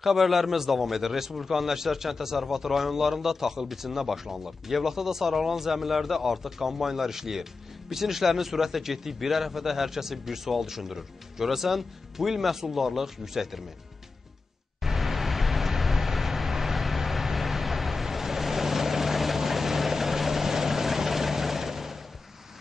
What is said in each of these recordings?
Xəbərlərimiz davam edir. Respublikanın əksər kənd təsərrüfatı rayonlarında taxıl biçininə başlanılıb. Yevlaxda da saralan zəmilərdə artıq kombaynlar işləyir. Biçin işlərinin sürətlə getdiyi bir ərəfədə hər kəsi bir sual düşündürür. Görəsən, bu il məhsuldarlıq yüksəkdirmi?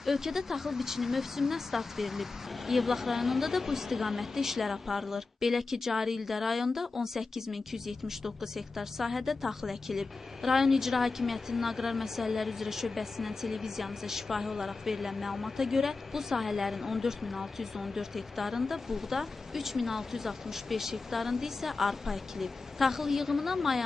Ölkədə taxıl biçini mövsümünə start verilib. Yevlax rayonunda da bu istiqamətdə işlər aparılır. Belə ki, cari ildə rayonda 18279 hektar sahədə taxıl əkilib. Rayon İcra Hakimiyyətinin aqrar məsələlər üzrə şöbəsindən televiziyamıza şifahi olaraq verilən məlumata görə bu sahələrin 14614 hektarında buğda, 3665 hektarında isə arpa əkilib. Taxıl yığımına may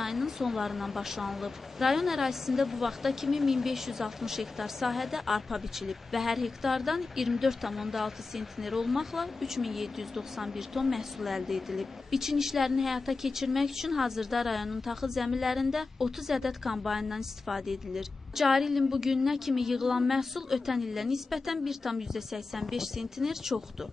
ayının sonlarından başlanılıb. Rayon ərazisində bu vaxta kimi 1560 hektar sahədə arpa biçilib və hər hektardan 24,6 sentner olmaqla 3791 ton məhsul əldə edilib. Biçin işlərini həyata keçirmək üçün hazırda rayonun taxıl zəmilərində 30 ədəd kombayndan istifadə edilir. Cari ilin bu gününə kimi yığılan məhsul ötən illə nisbətən 1,85 sentner çoxdur.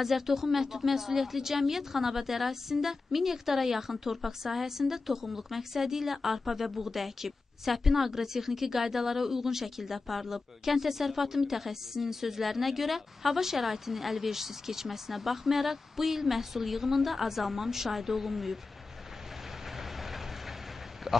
Azərtoxum məhdud məsuliyyətli cəmiyyət Xanabad ərazisində 1000 hektara yaxın torpaq sahəsində toxumluq məqsədi ilə arpa və buğda əkib. Səpin aqrotexniki qaydalara uyğun şəkildə aparılıb. Kənd təsərrüfatı mütəxəssisinin sözlərinə görə, hava şəraitinin əlverişsiz keçməsinə baxmayaraq, bu il məhsul yığımında azalma müşahidə olunmayıb.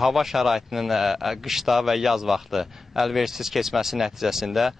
Hava şəraitinin qışda və yaz vaxtı əlverişsiz keçməsi nəticəsində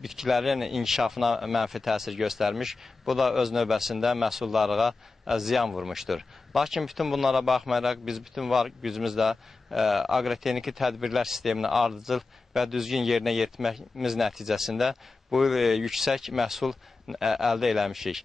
bitkilərin inkişafına mənfi təsir göstərmiş. Bu da öz növbəsində məhsuldarlığa ə, ziyan vurmuşdur. Lakin bütün bunlara baxmayaraq biz bütün var gücümüzlə aqrotexniki tədbirlər sistemini ardıcıl və düzgün yerinə yetirməyimiz nəticəsində bu yüksək məhsul əldə eləmişik.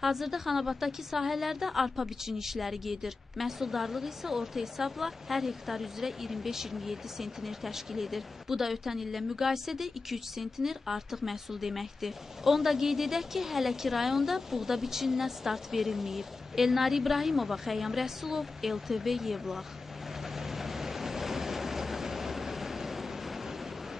Hazırda Xanabaddakı sahələrdə arpa biçin işləri gedir. Məhsuldarlıq isə orta hesabla hər hektar üzrə 25-27 sentiner təşkil edir. Bu da ötən illə müqayisədə 2-3 sentiner artıq məhsul deməkdir. Onu da qeyd edək ki, hələ ki rayonda buğda biçininə start verilməyib. Elnari İbrahimova, Xəyyam Rəsulov, LTV Yevlax.